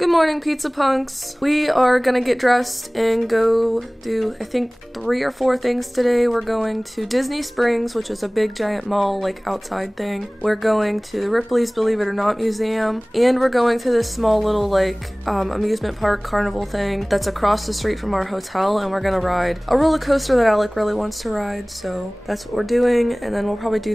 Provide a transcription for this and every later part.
Good morning, Pizza Punks. We are gonna get dressed and go do, I think, three or four things today. We're going to Disney Springs, which is a big giant mall, like outside thing. We're going to the Ripley's Believe It or Not Museum, and we're going to this small little, like, um, amusement park carnival thing that's across the street from our hotel, and we're gonna ride a roller coaster that Alec really wants to ride, so that's what we're doing, and then we'll probably do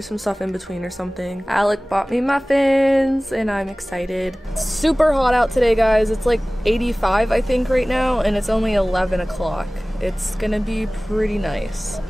some stuff in between or something. Alec bought me muffins, and I'm excited. Super hot out today, guys guys. It's like 85, I think, right now, and it's only 11 o'clock. It's gonna be pretty nice.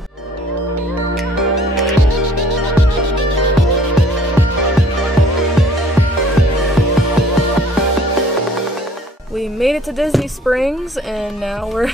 We made it to Disney Springs, and now we're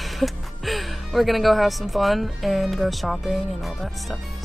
we're gonna go have some fun and go shopping and all that stuff.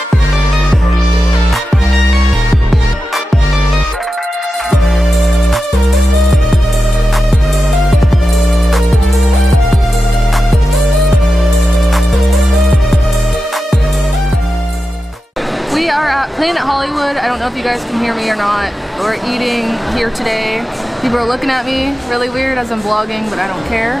So. Planet Hollywood. I don't know if you guys can hear me or not. We're eating here today. People are looking at me really weird as I'm vlogging, but I don't care.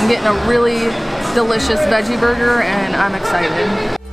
I'm getting a really delicious veggie burger and I'm excited.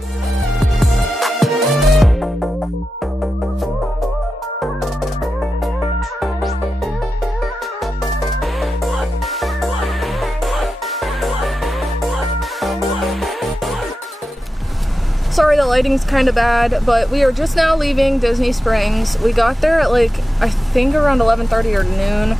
The lighting's kind of bad, but we are just now leaving Disney Springs. We got there at like, I think around 11.30 or noon,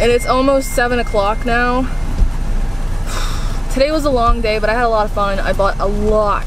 and it's almost 7 o'clock now. Today was a long day, but I had a lot of fun. I bought a lot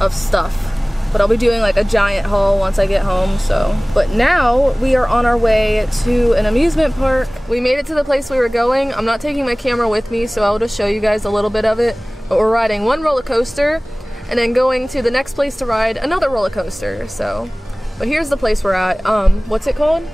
of stuff. but I'll be doing like a giant haul once I get home, so. But now we are on our way to an amusement park. We made it to the place we were going. I'm not taking my camera with me, so I'll just show you guys a little bit of it. But we're riding one roller coaster and then going to the next place to ride another roller coaster, so. But here's the place we're at. Um, what's it called?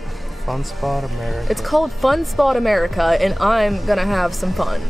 Fun Spot America. It's called Fun Spot America, and I'm gonna have some fun.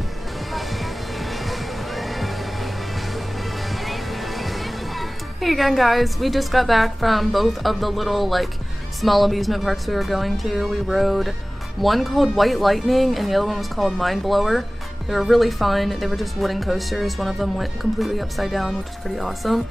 Hey again guys, we just got back from both of the little like small amusement parks we were going to. We rode one called White Lightning and the other one was called Mine Blower. They were really fun. They were just wooden coasters. One of them went completely upside down, which was pretty awesome.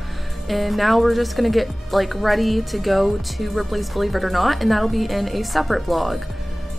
And now we're just gonna get like ready to go to Ripley's Believe It or Not, and that'll be in a separate vlog.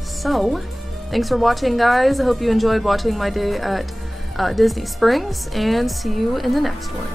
So, thanks for watching guys. I hope you enjoyed watching my day at uh, Disney Springs, and see you in the next one.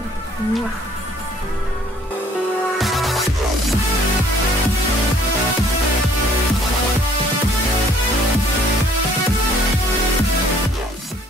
Mwah.